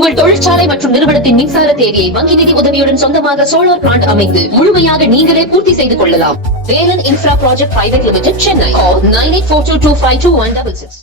உங்கள் தொழிற்சாலை மற்றும் நிறுவனத்தின் மின்சார தேவையை வங்கி நிதி உதவியுடன் சொந்தமாக சோலார் பிளான்ட் அமைத்து முழுமையாக நீங்களே பூர்த்தி செய்து கொள்ளலாம். Velan infra project private limited Chennai nine eight four two two five two one double six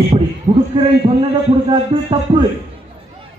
இப்படி கொடுக்கிறேன்னு சொன்னதை கொடுக்காது தப்பு.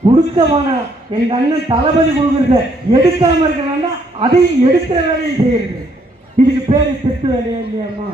கொடுக்க வேணாம் எங்க அண்ணன் தளபதி கொடுக்குறத எடுக்காம இருக்கிறான்னா அதையும் எடுக்கிற வேலையும் செய்யறது. இதுக்கு பேரு திட்டு வேலையா இல்லையாம்மா?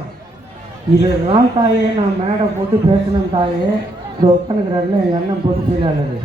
இதெல்லாம் தாயே நான் மேடை போட்டு பேசினேன் தாயே. இந்த உட்காந்துக்கிறாருல எங்கள் அண்ணன் பொதுச் செயலாளர்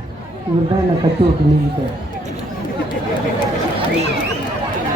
இவர் தான் என்னை கட்டி விட்டு நீங்கிட்டார்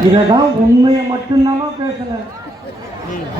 இதை தான் உண்மையை மட்டும்தாம்மா பேசினேன்.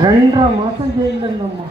ரெண்டரை மாதம் ஜெயிலில் இருந்தோம்மா.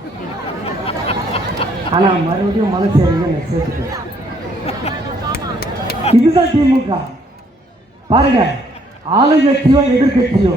ஆனால் மறுபடியும் மனசு இறங்கி நான் சேர்த்துட்டேன். இதுதான் திமுக. பாருங்க ஆளுங்கட்சியோ எதிர்கட்சியோ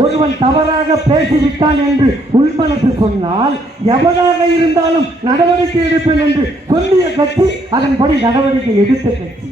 ஒருவன் தவறாக பேசிவிட்டான் என்று உள்மனத்து சொன்னால் எவனாக இருந்தாலும் நடவடிக்கை எடுப்பேன் என்று சொல்லிய கட்சி அதன்படி நடவடிக்கை எடுத்த கட்சி.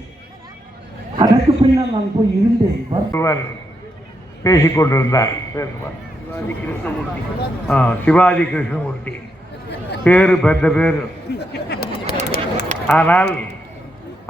அதற்கு பின்னால் நான் போய் இருந்தேன். ஒருவர் பேசிக் கொண்டிருந்தார். சிவாஜி கிருஷ்ணமூர்த்தி. பேரு பெத்த பேரு. ஆனால்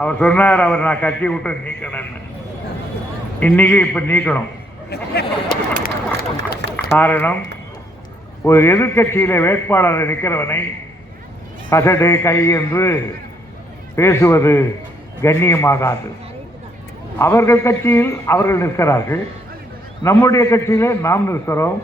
அவர் சொன்னார் அவர் நான் கட்சி விட்டு நீக்கணும்னு. இன்னைக்கு இப்ப நீக்கணும். காரணம் ஒரு எதிர்கட்சியில் வேட்பாளர் நிற்கிறவனை கசடு கை என்று பேசுவது கண்ணியமாகாது. அவர்கள் கட்சியில் அவர்கள் நிற்கிறார்கள். நம்முடைய கட்சியில் நாம் நிற்கிறோம்.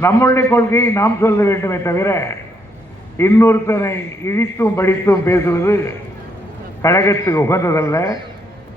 நம்முடைய கொள்கையை நாம் சொல்ல வேண்டுமே தவிர இன்னொருத்தனை இழித்தும் படித்தும் பேசுவது கழகத்துக்கு உகந்ததல்ல.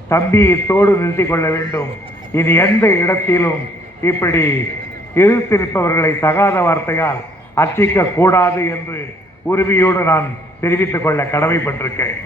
தம்பி தோடு நிறுத்திக் கொள்ள வேண்டும். இனி எந்த இடத்திலும் இப்படி எதிர்த்திருப்பவர்களை தகாத வார்த்தையால் அர்ச்சிக்க கூடாது என்று உரிமையோடு நான் தெரிவித்துக் கொள்ள கடமைப்பட்டிருக்கேன்.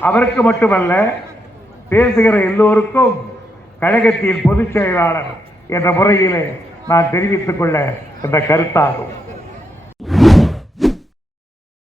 அவருக்கு மட்டுமல்ல பேசுகிற எல்லோருக்கும் கழகத்தின் பொதுச் செயலாளர் என்ற முறையிலே நான் தெரிவித்துக் கொள்ள இந்த கருத்தாகும்.